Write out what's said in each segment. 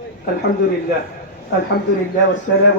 الحمد لله الحمد لله والسلام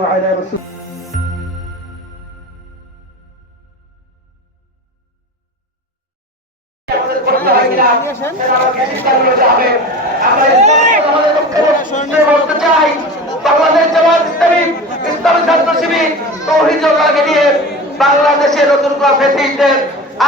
বাংলাদেশে নতুন করে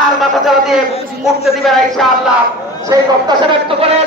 আর মাথা চালা দিয়ে উঠতে দিবে ইনশাআল্লাহ। সেই প্রত্যাশা ব্যক্ত করেন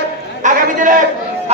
আগামী দিনে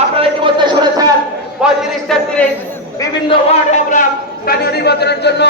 আপনারা ইতিমধ্যে শুনেছেন, পঁয়ত্রিশ, তেত্রিশ, বিভিন্ন ওয়ার্ড আমরা স্থানীয় নির্বাচনের জন্য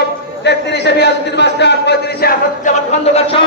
তেত্রিশে মিয়াজুদ্দিন মাস্টার, পঁয়ত্রিশে আসাদুজ্জামান খন্দকার সহ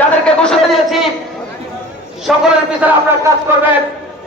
যাদেরকে ঘোষণা দিয়েছি, সকলের পিছনে আপনারা কাজ করবেন।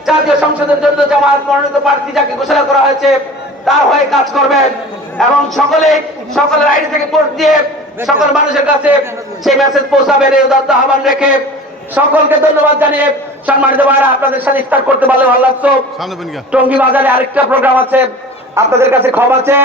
জাতীয় সংসদের জন্য জামাত মনোনীত প্রার্থী যাকে ঘোষণা করা হয়েছে তার হয়ে কাজ করবেন। এবং সকলে, সকলের আইডি থেকে ভোট দিয়ে সকল মানুষের কাছে সেই মেসেজ পৌঁছাবেন, এই উদাত্ত আহ্বান রেখে সকলকে ধন্যবাদ জানিয়ে সম্মানিত ভাইরা আপনাদের সাথে ইফতার করতে পারলে ভালো লাগতো। টঙ্গী বাজারে আরেকটা প্রোগ্রাম আছে আপনাদের কাছে খবর আছে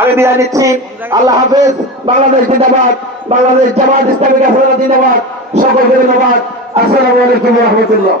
আমি বিদায় নিচ্ছি। আল্লাহ হাফেজ বাংলাদেশ জিন্দাবাদ বাংলাদেশ জামাত ইসলামী গাফরনা জিন্দাবাদ সকলকে ধন্যবাদ। আসসালামু আলাইকুম রহমতুল্লাহ।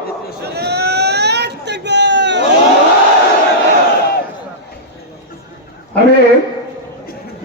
আমি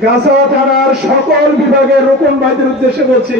গাছাওয়া থানার সকল বিভাগের রোপণ ভাইদের উদ্দেশ্যে বলছি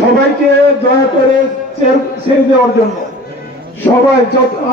সবাইকে দয়া করে ছেড়ে দেওয়ার জন্য। সবাই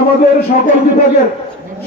আমাদের সকল বিভাগের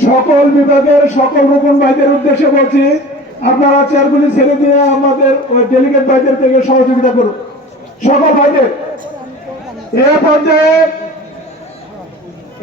সকল বিভাগের সকল রোপণ ভাইদের উদ্দেশ্যে বলছি আপনারা চেয়ারগুলি ছেড়ে দিয়ে আমাদের ওই ডেলিগেট ভাইদের থেকে সহযোগিতা করুন। সকল ভাইদের। এ পর্যায়ে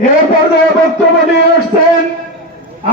এ পর্যায়ে বক্তব্য নিয়ে আসছেন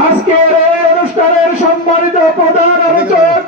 আজকের এই অনুষ্ঠানের সম্মানিত প্রধান আলোচক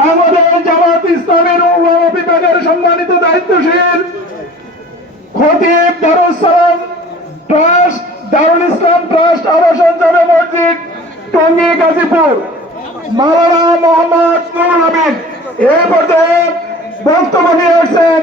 বাংলাদেশ জামাত ইসলামের বিভাগের সম্মানিত দায়িত্বশীল খতিব দারুসালাম ট্রাস্ট দারুল ইসলাম ট্রাস্ট আবাসন জামে মসজিদ টঙ্গী গাজীপুর মাওলানা মোহাম্মদ নুরুল আমিন এ পর্যায়ে বক্তব্য নিয়ে আসছেন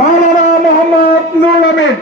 মাওলানা মোহাম্মদ নুরুল আমিন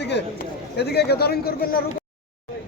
দিকে এদিকে গ্যাদারিং করবেন না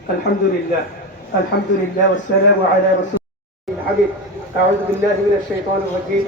আলহামদুলিল্লাহ। الحمد لله والسلام على رسول الله الحبيب أعوذ بالله من الشيطان الرجيم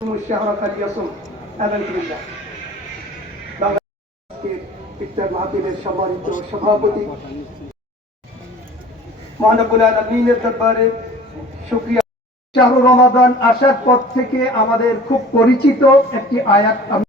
الشهر فليصم آمنت بالله বাংলাদেশের ইফতার মাহফিলের সম্মানিত সভাপতি মহানবুল আলমিনের দরবারে শুক্রিয়া শাহরুর রমাদান আসার পর থেকে আমাদের খুব পরিচিত একটি আয়াত আমি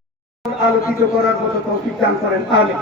আলোকিত করার মতো তৌফিক দান করেন আমিন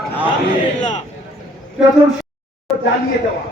প্রথম জ্বালিয়ে দেওয়া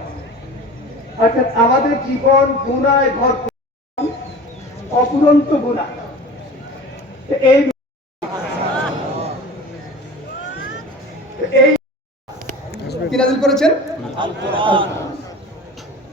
অর্থাৎ আমাদের জীবন গুণায় ভরপুর অপুরন্ত গুণা। এই কি নাজিল করেছেন?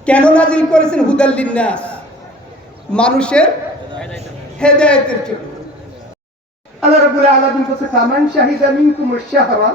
কেন নাজিল করেছেন মানুষের হেদায়েতের জন্য। আল্লাহ রাব্বুল আলামিন বলছে, ফামান শাহিদা মিনকুম আশ-শাহরা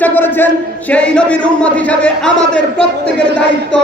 প্রতিষ্ঠা করেছেন, সেই নবীর উম্মত হিসাবে আমাদের প্রত্যেকের দায়িত্ব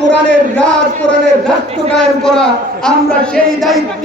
কোরআনের রাজ, কোরআনের রাষ্ট্র কায়েম করা। আমরা সেই দায়িত্ব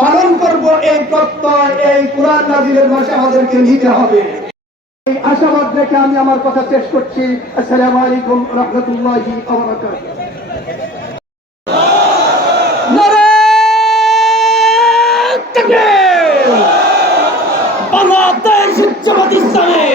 পালন করব, এই প্রত্যয়, এই কোরআন নাজিলের মাসে আমাদেরকে নিতে হবে। আশাবাদ রেখে আমি আমার কথা শেষ করছি। আসসালামু আলাইকুম রাহমাতুল্লাহি ওয়া বারাকাতুহু বাংলাদেশ জামাত ইসলামী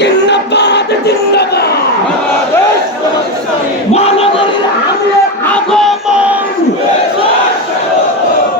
জিন্দাবাদ জিন্দাবাদ মানবের আমির আগমন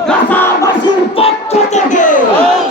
গাছাবাসীর পক্ষ থেকে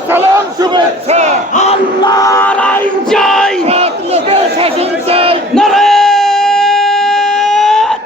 সালাম শুভেচ্ছা আল্লাহর আইন চাই আপনাদের শাসন চাই নারে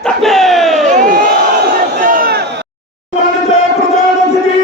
তাকবীর সম্মানিত প্রধান অতিথি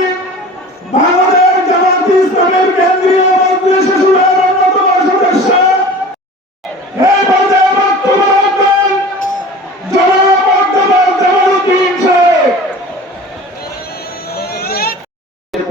বাংলাদেশ জামাত ইসলামের কেন্দ্রীয় মন্ত্রী শিশুরের অন্যতম সদস্য এই পর্যায়ে বক্তব্য রাখবেন জনাব অধ্যাপক জামালউদ্দিন সাহেব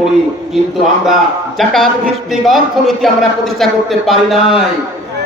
করি, কিন্তু আমরা জাকাত ভিত্তিক অর্থনীতি আমরা প্রতিষ্ঠা করতে পারি নাই।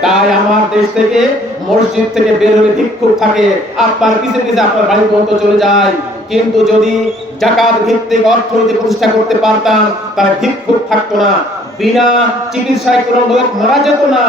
তাই আমার দেশ থেকে, মসজিদ থেকে বের হলে ভিক্ষুক থাকে, আপনার কিছু কিছু আপনার বাড়ি পর্যন্ত চলে যায়। কিন্তু যদি জাকাত ভিত্তিক অর্থনীতি প্রতিষ্ঠা করতে পারতাম, তাহলে ভিক্ষুক থাকতো না। বিনা চিকিৎসায় কোনো লোক মারা যেত না,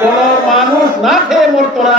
কোন মানুষ না খেয়ে মরতো না।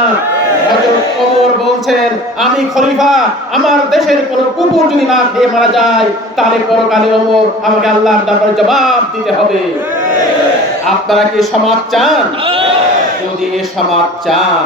বলছেন, আমি খলিফা, আমার দেশের কোন কুকুর যদি না খেয়ে মারা যায়, তাহলে পরকালে ওমর, আমাকে আল্লাহর দরবারে জবাব দিতে হবে। আপনারা কি সমাজ চান? যদি এ সমাজ চান,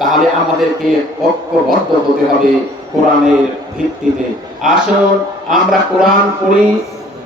তাহলে আমাদেরকে ঐক্যবদ্ধ হতে হবে কোরআনের ভিত্তিতে। আসুন, আমরা কোরআন পড়ি,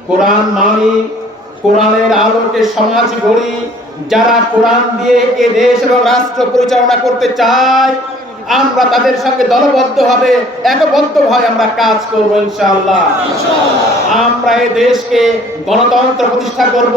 কোরআন মানি কোরআনের আলোকে সমাজ গড়ি, যারা কোরআন দিয়ে এ দেশ এবং রাষ্ট্র পরিচালনা করতে চায়, আমরা তাদের সঙ্গে দলবদ্ধ হবে, একবদ্ধ ভাবে আমরা কাজ করব ইনশাআল্লাহ। আমরা এ দেশকে গণতন্ত্র প্রতিষ্ঠা করব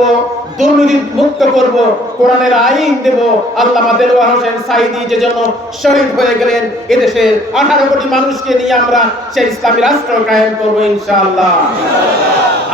দুর্নীতি মুক্ত করব, কোরআনের আইন দেব। আল্লাহ দেলোয়ার হোসেন সাইদি যে জন্য শহীদ হয়ে গেলেন এদেশের আঠারো কোটি মানুষকে নিয়ে আমরা সেই ইসলামী রাষ্ট্র কায়েম করব ইনশাআল্লাহ।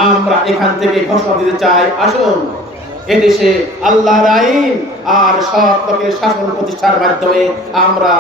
আমরা এখান থেকে ঘোষণা দিতে চাই, আসুন, এদেশে আল্লাহর আইন আর সৎ শাসন প্রতিষ্ঠার মাধ্যমে আমরা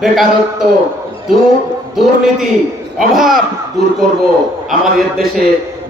বেকারত্ব, দূর, দুর্নীতি, অভাব দূর করব। আমাদের দেশে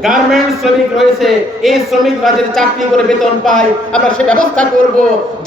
গার্মেন্টস শ্রমিক রয়েছে এই শ্রমিকরা যদি চাকরি করে বেতন পায় আমরা সে ব্যবস্থা করব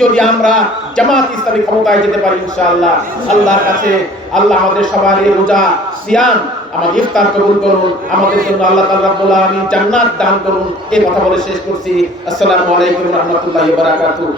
যদি আমরা জামাত ইসলামী ক্ষমতায় যেতে পারি ইনশাআল্লাহ। আল্লাহর কাছে আল্লাহ আমাদের সবার এই রোজা সিয়াম আমাদের ইফতার কবুল করুন আমাদের জন্য আল্লাহ তাআলা রাব্বুল আলামিন জান্নাত দান করুন। এই কথা বলে শেষ করছি। আসসালামু আলাইকুম রাহমাতুল্লাহি ওয়া বারাকাতুহু।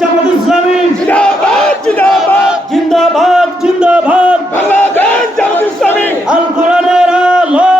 জামাত ইসলামী জিন্দাবাদ জিন্দাবাদ। জিন্দাবাদ জিন্দাবাদ। বাংলাদেশ জামাত ইসলামী। আল কোরআনের আলো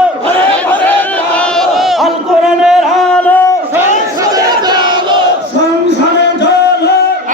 আল কোরআনের আলো সংসদের আলো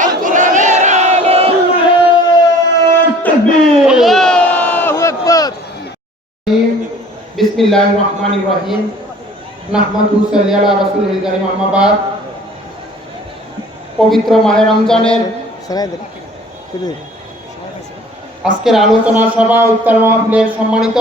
আল কোরআনের আলো তাকবীর বিসমিল্লাহির রহমানির রহিম নাহমাদুহু সাল্লি আলা রাসূলিল কারীম আম্মা বাদ পবিত্র মাহে রমজানের আজকের আলোচনা সভা উত্তর মাহফিলের সম্মানিত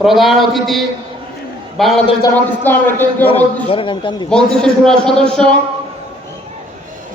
প্রধান অতিথি বাংলাদেশ জামাত ইসলামের কেন্দ্রীয় শুরার সদস্য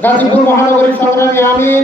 গাজীপুর মহানগরীর সংগ্রামী আমির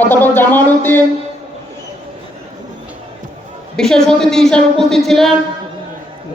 অধ্যাপক জামাল উদ্দিন। বিশেষ অতিথি হিসেবে উপস্থিত ছিলেন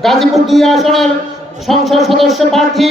গাজীপুর দুই আসনের সংসদ সদস্য প্রার্থী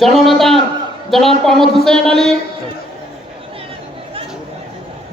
জননেতা জনাব মোহাম্মদ হুসেন আলী,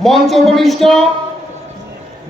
মঞ্চ উপবিষ্ট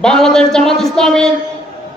বাংলাদেশ জামাত ইসলামের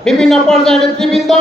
বিভিন্ন পর্যায়ের নেতৃবৃন্দ।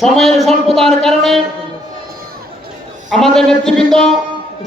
সময়ের স্বল্পতার কারণে আমাদের নেতৃবৃন্দ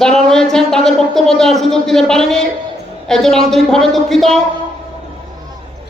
যারা রয়েছেন, তাদের বক্তব্য দেওয়ার সুযোগ দিতে পারিনি। এর জন্য আন্তরিকভাবে দুঃখিত।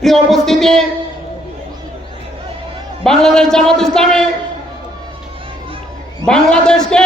প্রিয় উপস্থিতি বাংলাদেশ জামাত ইসলামী বাংলাদেশকে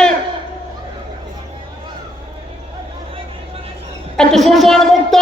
একটি শোষণ মুক্ত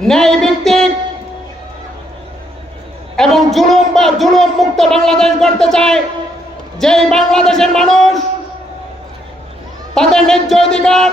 ন্যায় ভিত্তিক এবং জুলুম বা জুলুম মুক্ত বাংলাদেশ গড়তে চায় যেই বাংলাদেশের মানুষ তাদের ন্যায্য অধিকার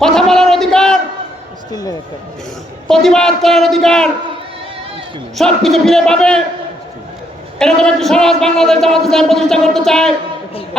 কথা বলার অধিকার প্রতিবাদ করার অধিকার সব কিছু ফিরে পাবে। এরকম একটি সমাজ বাংলাদেশ জামাত ইসলাম প্রতিষ্ঠা করতে চায়।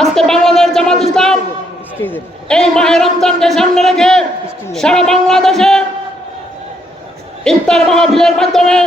আজকে বাংলাদেশ জামাত ইসলাম এই মাহে রমজানকে সামনে রেখে সারা বাংলাদেশে ইফতার মাহফিলের মাধ্যমে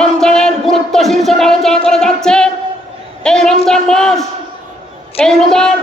রমজানের গুরুত্ব শীর্ষক আলোচনা করে যাচ্ছে। এই রমজান মাস, এই রোজার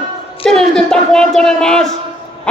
তিরিশ দিন তাকে অর্জনের মাস।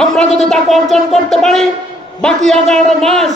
আমরা যদি তাকে অর্জন করতে পারি, বাকি এগারো মাস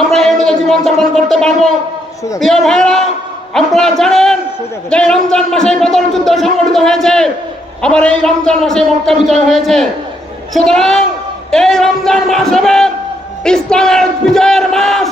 আমরা এই অনুযায়ী জীবনযাপন করতে পারব। প্রিয় ভাইরা আপনারা জানেন যে রমজান মাসে বদর যুদ্ধ সংগঠিত হয়েছে? আবার এই রমজান মাসে মক্কা বিজয় হয়েছে। সুতরাং এই রমজান মাস হবে ইসলামের বিজয়ের মাস।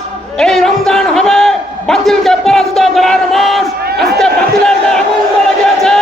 এই রমজান হবে বাতিলকে পরাজিত করার মাস। আজকে বাতিলের আগুন ধরে গিয়েছে।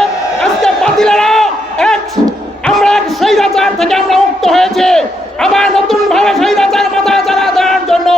আজকে বাতিলেরা এক আমরা এক স্বৈরাচার থেকে আমরা মুক্ত হয়েছে। আবার নতুন ভাবে স্বৈরাচার মাথা চারা দেওয়ার জন্য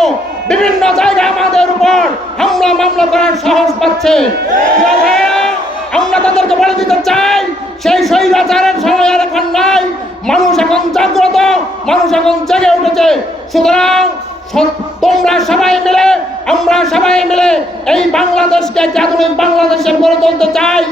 বিভিন্ন জায়গায় আমাদের উপর হামলা মামলা করার সাহস পাচ্ছে। আমরা তাদেরকে বলে দিতে চাই, সেই স্বৈরাচারের সময় আর এখন নাই। মানুষ এখন জাগ্রত, মানুষ এখন জেগে উঠেছে। সুতরাং তোমরা সবাই মিলে, আমরা সবাই মিলে এই বাংলাদেশকে আধুনিক বাংলাদেশে গড়ে তুলতে চাই,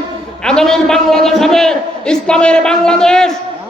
আগামীর বাংলাদেশ হবে ইসলামের বাংলাদেশ।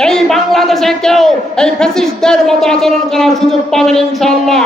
এই বাংলাদেশে কেউ এই ফ্যাসিস্টদের মতো আচরণ করার সুযোগ পাবেন ইনশাল্লাহ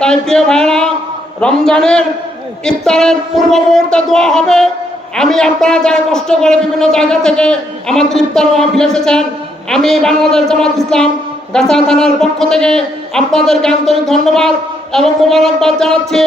তাই প্রিয় ভাইরা রমজানের ইফতারের পূর্ব মুহূর্তে দোয়া হবে। আমি আপনারা যারা কষ্ট করে বিভিন্ন জায়গা থেকে আমাদের ইফতার মাহফিল এসেছেন, আমি বাংলাদেশ জামাত ইসলাম গাছা থানার পক্ষ থেকে আপনাদেরকে আন্তরিক ধন্যবাদ। এবং মোবারকবাদ জানাচ্ছি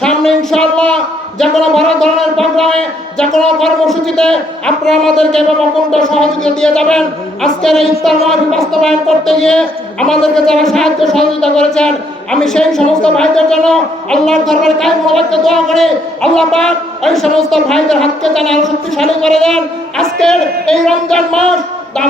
সামনে ইনশাআল্লাহ, যে কোনো বড় ধরনের প্রোগ্রামে, যে কোনো কর্মসূচিতে আপনারা আমাদেরকে এভাবে সহযোগিতা দিয়ে যাবেন। আজকের এই ইফতার মাহফিল বাস্তবায়ন করতে গিয়ে আমাদেরকে যারা সাহায্য সহযোগিতা করেছেন, আমি সেই সমস্ত ভাইদের জন্য আল্লাহর দরবারে কায় মনোবাক্যে দোয়া করে আল্লাহ পাক ওই সমস্ত ভাইদের হাতকে যেন আরও শক্তিশালী করে দেন। আজকের এই রমজান মাস,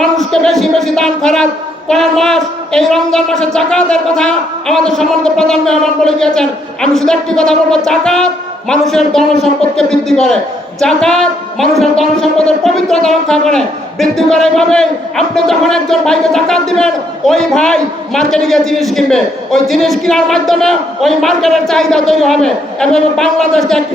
মানুষকে বেশি বেশি দান খরাত করার মাস এই রমজান মাসে জাকাতের কথা আমাদের সম্মানিত প্রধান মেহমান বলে গিয়েছেন আমি শুধু একটি কথা বলব, জাকাত মানুষের ধন সম্পদকে বৃদ্ধি করে। জাকাত মানুষের ধন সম্পদের পবিত্রতা রক্ষা করে। বৃদ্ধি করে এভাবে আপনি যখন একজন ভাইকে জাকাত দিবেন, ওই ভাই মার্কেটে গিয়ে জিনিস কিনবে। ওই জিনিস কেনার মাধ্যমে ওই মার্কেটের চাহিদা তৈরি হবে। এভাবে বাংলাদেশকে একটি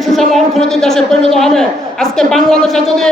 সুষম অর্থনৈতিক দেশে পরিণত হবে। আজকে বাংলাদেশে যদি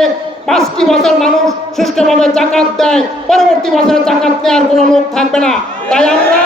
পাঁচটি বছর মানুষ সুষ্ঠুভাবে জাকাত দেয়, পরবর্তী বছরে জাকাত নেওয়ার কোনো লোক থাকবে না। তাই আমরা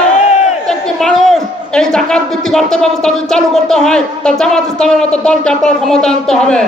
প্রত্যেকটি মানুষ এই জাকাত ভিত্তিক অর্থ ব্যবস্থা যদি চালু করতে হয়, তা জামাত ইসলামের মতো দলকে আপনার ক্ষমতা আনতে হবে।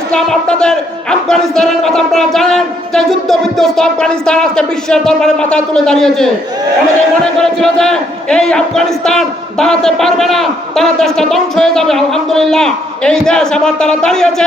ইসলাম আপনাদের আফগানিস্তানের কথা আপনারা জানেন যে যুদ্ধ বিধ্বস্ত আফগানিস্তান আজকে বিশ্বের দরবারে মাথা তুলে দাঁড়িয়েছে। অনেকে মনে করেছিল যে এই আফগানিস্তান দাঁড়াতে পারবে না, তারা দেশটা ধ্বংস হয়ে যাবে, আলহামদুলিল্লাহ। এই দেশ আবার তারা দাঁড়িয়েছে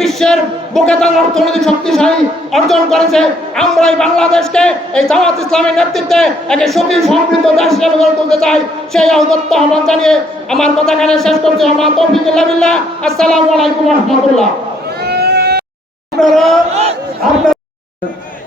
বিশ্বের বুকে তার অর্থনৈতিক শক্তিশালী অর্জন করেছে। আমরা এই বাংলাদেশকে এই জামাত ইসলামের নেতৃত্বে একে সুখী, সমৃদ্ধ দেশ হিসেবে গড়ে তুলতে চাই। সেই আহ্বান আহ্বান জানিয়ে আমার কথা এখানে শেষ করছি। আমার তৌফিক বিল্লাহ। আসসালামু আলাইকুম রহমতুল্লাহ।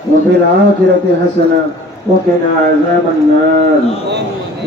وفي الآخرة حسنة وقنا عذاب النار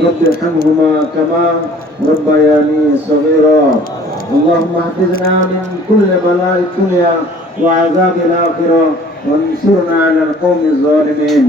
رب ارحمهما كما ربياني صغيرا اللهم احفظنا من كل بلاء الدنيا وعذاب الآخرة وانصرنا على القوم الظالمين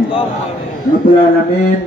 رب العالمين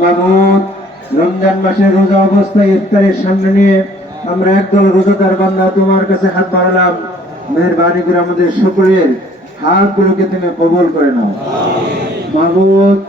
মাবুদ রমজান মাসের রোজা অবস্থায় ইফতারের সামনে নিয়ে আমরা একদল রোজাদার বান্দা তোমার কাছে হাত বাড়ালাম মেহরবানি করে আমাদের সকলের হাতগুলোকে তুমি কবল করে নাও। মাবুদ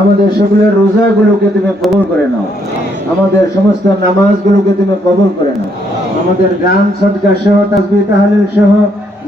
আমাদের সকলের রোজাগুলোকে তুমি কবল করে নাও। আমাদের সমস্ত নামাজগুলোকে তুমি কবল করে নাও। আমাদের গান, সদকা সহ, তাসবিহ, তাহলিল সহ,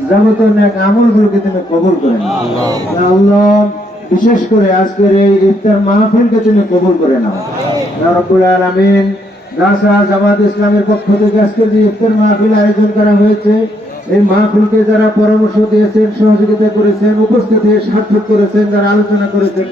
যাবতীয় নেক আমলগুলোকে তুমি কবল করে নাও। আল্লাহ, বিশেষ করে আজকের এই ইফতার মাহফিলকে তুমি কবুল করে নাও। রব্বুল আলামিন গাছা জামাত ইসলামের পক্ষ থেকে আজকের যে ইফতার মাহফিল আয়োজন করা হয়েছে এই মাহফিলকে যারা পরামর্শ দিয়েছেন সহযোগিতা করেছেন উপস্থিত হয়ে সার্থক করেছেন যারা আলোচনা করেছেন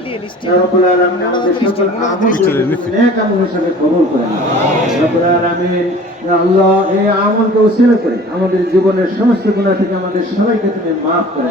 আল্লাহ এই আমলকে করে আমাদের জীবনের সমস্ত গুনাহ থেকে আমাদের সবাইকে তুমি মাফ করে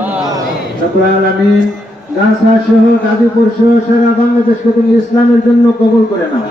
গাছা সহ গাজীপুর সহ সারা বাংলাদেশকে তুমি ইসলামের জন্য কবল করে নাও।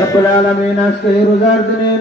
রব্বুল আলামিন আজকে এই রোজার দিনে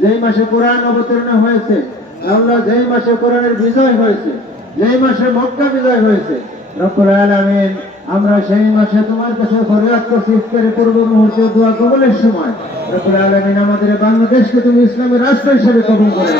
যেই মাসে কোরআন অবতীর্ণ হয়েছে আল্লাহ যেই মাসে কোরআনের বিজয় হয়েছে, যেই মাসে মক্কা বিজয় হয়েছে, রব্বুল আলামিন, আমরা সেই মাসে তোমার কাছে ফরিয়াদ করছি, ইফতারের পূর্ব মুহূর্তে দোয়া কবলের সময়। রব্বুল আলামিন আমাদের বাংলাদেশকে তুমি ইসলামের রাষ্ট্র হিসেবে কবুল করে